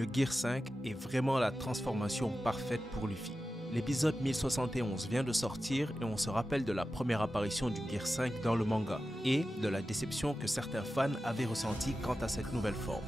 le Gear 5 est vraiment la transformation parfaite pour Luffy. L'épisode 1071 vient de sortir et on se rappelle de la première apparition du Gear 5 dans le manga et de la déception que certains fans avaient ressentie quant à cette nouvelle forme.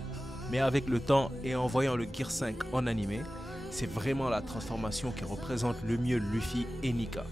Mais avec le temps et en voyant le Gear 5 en animé, c'est vraiment la transformation qui représente le mieux Luffy et Nika.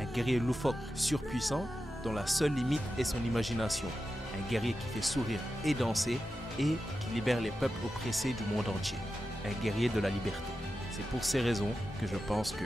Un guerrier loufoque surpuissant dont la seule limite est son imagination. Un guerrier qui fait sourire et danser et qui libère les peuples oppressés du monde entier. Un guerrier de la liberté. C'est pour ces raisons que je pense que